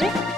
Woo!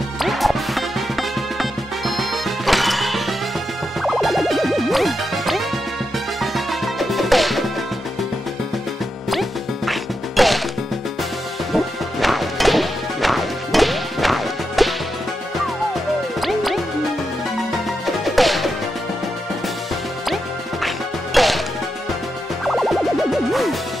Woo!